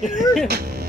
Yeah.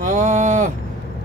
Ah,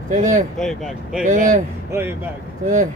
stay there. Play it back. Play Stay it there. back. Play it back. Stay there.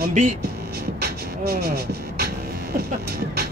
On beat. Oh.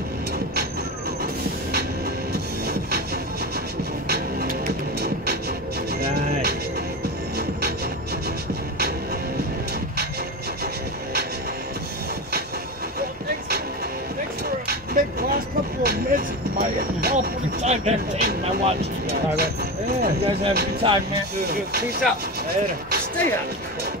last couple of minutes of my awful time entertaining my watching you guys. Yeah. You guys have a good time, man. Peace out. Later. Stay out of trouble.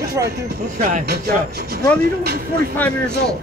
We'll try to. We'll try. We'll Yeah, try. brother, you don't look 45 years old.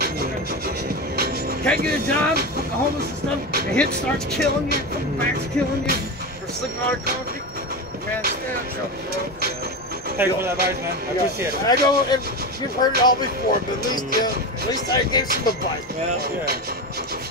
Can't get a job, fucking homeless and stuff. The hit starts killing you, the back's killing you. We're sleeping on a concrete. Man, stay out of trouble, bro. Thanks for that advice, man. I appreciate it. I know, and you've heard it all before, but at least, yeah, at least I gave some advice. Well, yeah.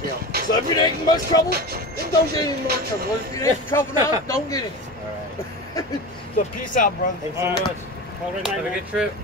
Yeah. So if you're not in much trouble, then don't get any more trouble. If you're in trouble now, don't get it. All right. so peace out, brother. Thanks All so right. much. Have a great night, Have a good trip.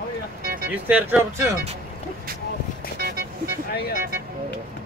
Oh yeah. You stay out of trouble too. I uh.